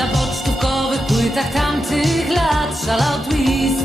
Na podstówkowych płytach tamtych lat szalał twist.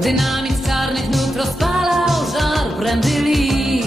Dynamit czarnych nut rozpalał żar brandyli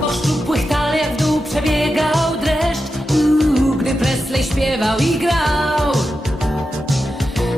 Po szczupłych taliach w dół przebiegał dreszcz. Uu, Gdy Presley śpiewał i grał.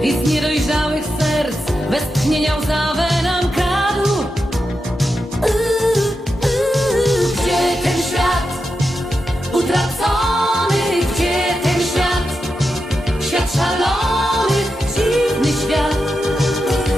I z niedojrzałych serc westchnienia łzawe nam utracony? Gdzie ten świat? Świat szalony, dziwny świat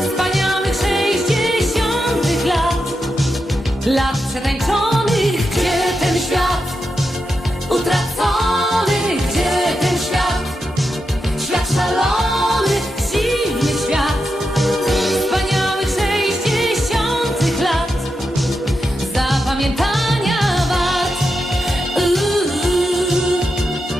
Wspaniałych sześćdziesiątych lat Lat przetańczonych,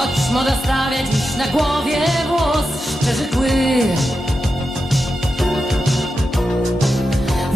Choć moda stawia dziś na głowie włos szczerzy kły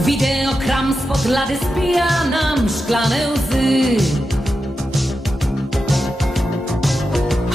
Wideokram spod lady spija nam szklane łzy.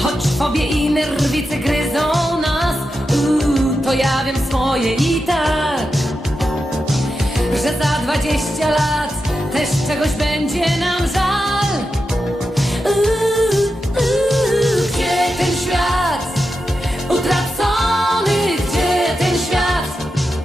Choć fobie i nerwice gryzą nas uuu, To ja wiem swoje i tak Że za dwadzieścia lat też czegoś będzie nam żal